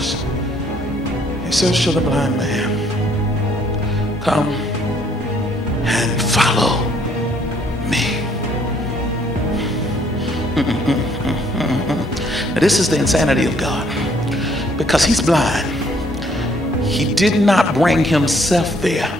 He says to the blind man, Come and follow me. now, this is the insanity of God because he's blind. He did not bring himself there.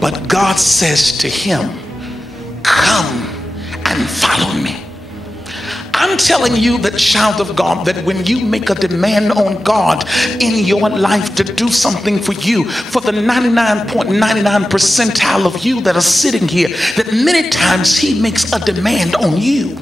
But God says to him, Come and follow me. I'm telling you, the child of God, that when you make a demand on God in your life to do something for you, for the 99.99 percentile of you that are sitting here, that many times He makes a demand on you.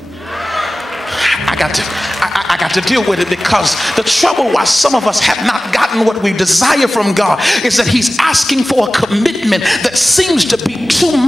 I got to I, I, got to deal with it because the trouble why some of us have not gotten what we desire from God is that He's asking for a commitment that seems to be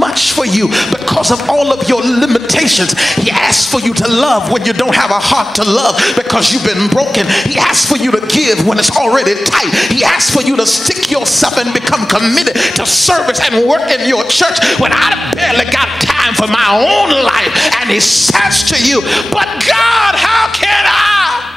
much for you because of all of your limitations. He asks for you to love when you don't have a heart to love because you've been broken. He asks for you to give when it's already tight. He asks for you to stick yourself and become committed to service and work in your church when I barely got time for my own life. And He says to you, But God, how can I?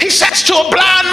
He says to a blind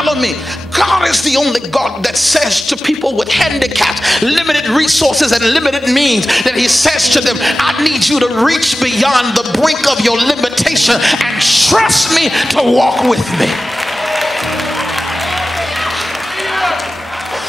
follow me. God is the only God that says to people with handicaps, limited resources, and limited means that He says to them, I need you to reach beyond the brink of your limitation and trust me to walk with me.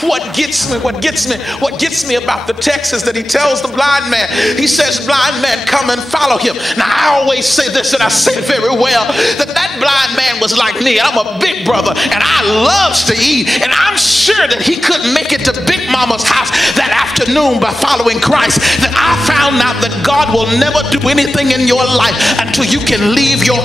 What gets me, what gets me, what gets me about the text is that he tells the blind man, he says, blind man, come and follow him. Now I always say this and I say it very well, that that blind man was like me. I'm a big brother and I loves to eat. And I'm sure that he couldn't make it to Big Mama's house that afternoon by following Christ. That I found out that God will never do anything in your life until you can leave your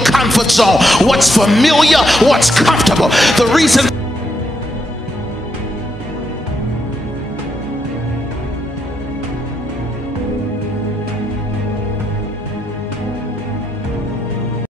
comfort zone. What's familiar, what's comfortable. The reason